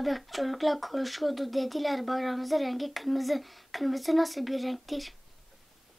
Abi çocuklar konuşuyordu dediler bayrağımızın rengi kırmızı. Kırmızı nasıl bir renktir?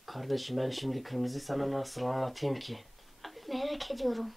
Kardeşim ben şimdi kırmızı sana nasıl anlatayım ki? Abi merak ediyorum.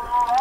Oh,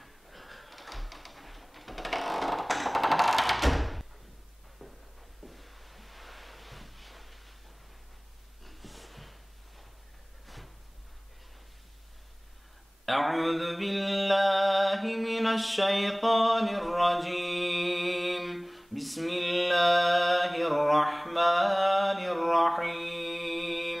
أعوذ بالله من الشيطان الرجيم. بسم الله الرحمن الرحيم.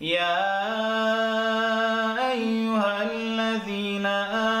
يا أيها الذين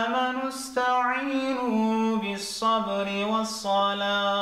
آمنوا استعينوا بالصبر والصلاة.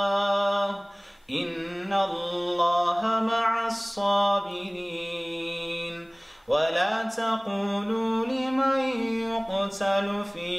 ولا تقولوا لمن يقتل في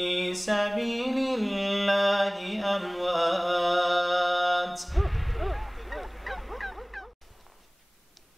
سبيل الله أموات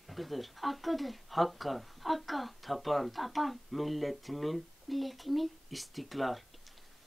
Hakkıdır. Hakkıdır. Hakka Hakka tapan tapan milletimin milletimin. istiklal.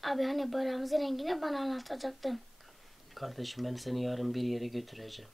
Abi hani bayrağımızın rengini bana anlatacaktın. Kardeşim ben seni yarın bir yere götüreceğim.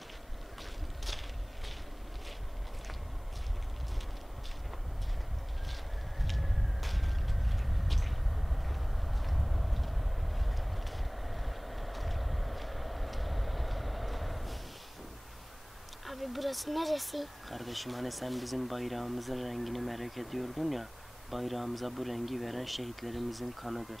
Abi burası neresi? Kardeşim hani sen bizim bayrağımızın rengini merak ediyordun ya. Bayrağımıza bu rengi veren şehitlerimizin kanıdır.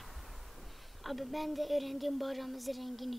Abi ben de öğrendim bayrağımızın rengini.